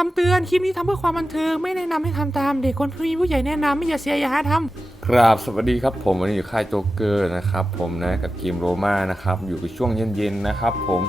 คำเตือน คลิปนี้ทำเพื่อความบันเทิง ไม่แนะนำให้ทำตาม เด็กคนมีผู้ใหญ่แนะนำไม่อย่าเสียอย่าหาทำครับ สวัสดีครับผมวันนี้อยู่ค่ายโจ๊กเกอร์นะครับผมนะกับทีมโรม่านะครับอยู่ในช่วงเย็นๆนะครับผม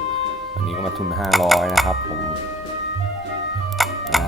วันนี้ก็มาทุน 500 นะครับผมนะ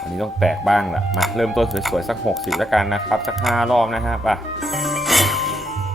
อันนี้ต้องแตกบ้างละมาเริ่มต้นสวยๆสัก 60 แล้วกันนะครับสัก 5 รอบนะฮะป่ะ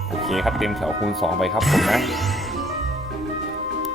โอเคครับเต็มแถวคูณ 2 ไปครับผมนะ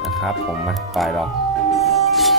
นะครับผมมาไปดอก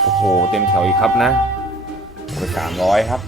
โอ้โห เต็มแถวอีกครับนะโอ้ย300ครับ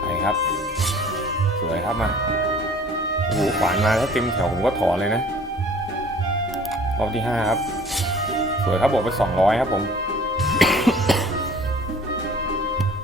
ไปครับ สวยครับมา โอ้โห ขวานมาถ้าเต็มแถวผมก็ถอนเลยนะ รอบที่ห้าครับ สวยครับบวกไปสองร้อยครับผม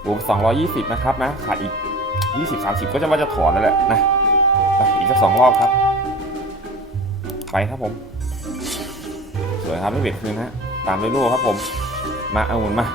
บวกไปสองร้อยยี่สิบนะครับนะ ขาดอีกยี่สิบสามสิบก็จะว่าจะถอนแล้วแหละนะ ไปอีกสักสองรอบครับ ไปครับผม สวยครับไม่เบ็ดคืนนะตามด้วยลูกครับผม มาเอาหมุนมา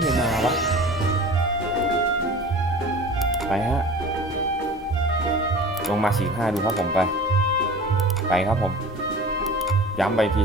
ไม่มาวะไปฮะลงมาสี่ห้าดูครับผมไป ไปครับผม ย้ำไปที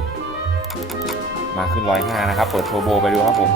มาขึ้นร้อยห้านะครับ เปิดโทรโบไปดูครับผม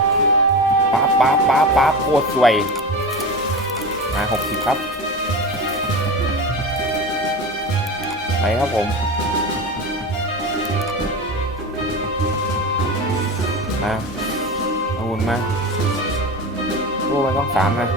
ป๊าป๊าป๊าป๊าโคตรสวยมาหกสิบครับ ไปครับผม มาเอาหุ่นมาโอ้มาต้องสามนะ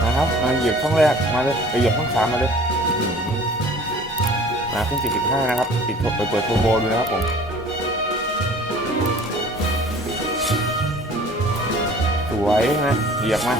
มาครับ มาเหยียบช่องแรก มาเลยไปเหยียบช่องสามมาเลยมาขึ้น75นะครับ ติดเปิดเปิดโทรโบดูนะครับผมสวยนะเหยียบมา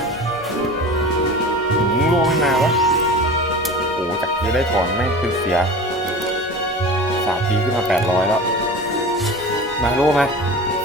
หืมล่วงไม่นานวะโอ้จากที่ได้ถอนแม่งคือเสีย สามปีขึ้นมา800แล้ว มาล่วงมา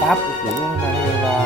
ปั๊บโอ้โหล่วงไม่นานเลยวะ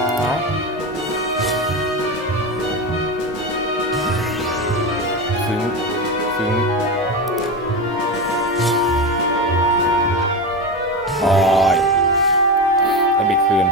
ซึ้งซึ้งโอ้ยจะบิดคืน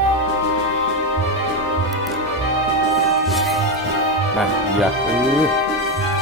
มาเหยียบเออ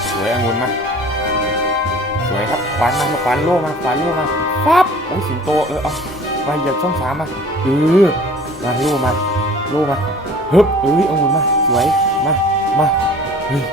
สวยองุ่นมาสวยครับฟันมาฟันโล่มาฟันโล่มา ฟับโอ้ยสิงโตเออเอามาเหยียบช่องสามมาเออมาโล่มาโล่มาฮึบเอ้ยองุ่นมาสวยมามาเฮ้ย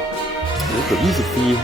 เกือบยี่สิบปีเ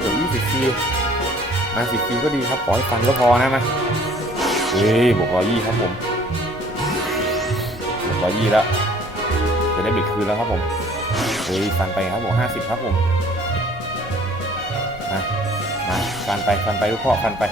กือบยี่สิบปีมาสิบปีก็ดีครับขอให้ฟันก็พอนะมาเฮ้ยบวกร้อยยี่ครับผมบวกร้อยยี่แล้วจะได้บิดคืนแล้วครับผมเฮ้ยฟันไปครับบวกห้าสิบครับผมมา ฟันไปฟันไปลูกพ่อฟันไป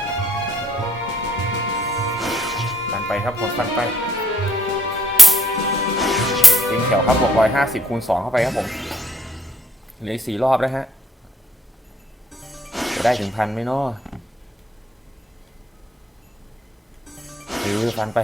ฟันไปครับผมฟันไปทิ้งแถวครับบวกร้อยห้าสิบคูณสองเข้าไปครับผมเหลือสี่รอบแล้วฮะจะได้ถึงพันไหมเนาะเออฟันไป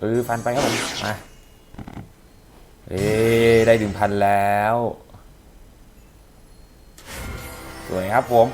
เออฟันไปครับผมมาเอ้ได้ถึงพันแล้ว สวยครับผม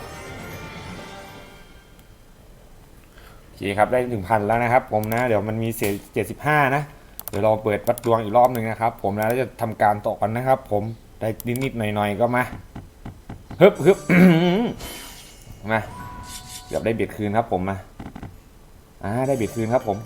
เคครับได้ถึงพันแล้วนะครับ ผมนะเดี๋ยวมันมีเศษเจ็ดสิบห้านะเดี๋ยวเราเปิดวัดดวงอีกรอบหนึ่งนะครับ ผมนะแล้วจะทำการต่อกันนะครับ ผมได้นิดๆหน่อยๆก็มาฮึบฮึบมาเกือบได้เบียดคืนครับ ผมมาอ่าได้เบียดคืนครับ ผม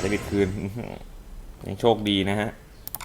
ได้เบียดคืนยังโชคดีนะฮะ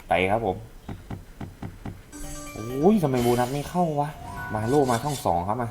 ไปครับผมโอ้ยทำไมโบนัสไม่เข้าวะ มาโลมาช่องสองครับมา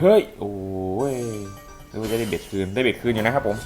เฮ้ย โอ้ยหรือว่าจะได้เบ็ดคืน ได้เบ็ดคืนอยู่นะครับผม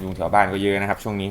ยุงแถวบ้านก็เยอะนะครับช่วงนี้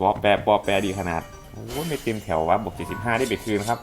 บอแปรบอแปรดีขนาด โอ้ยไม่เต็มแถววะบวก75 ได้เบ็ดคืนครับ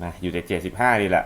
มาอยู่แต่75ดีแหละ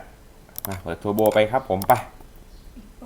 มาเปิดทัวร์โบไปครับผมไป โอ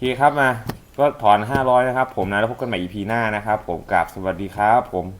เคครับมาก็ถอน 500 นะครับ ผมนะ แล้วพบกันใหม่ EP หน้านะครับ ผมกราบสวัสดีครับผม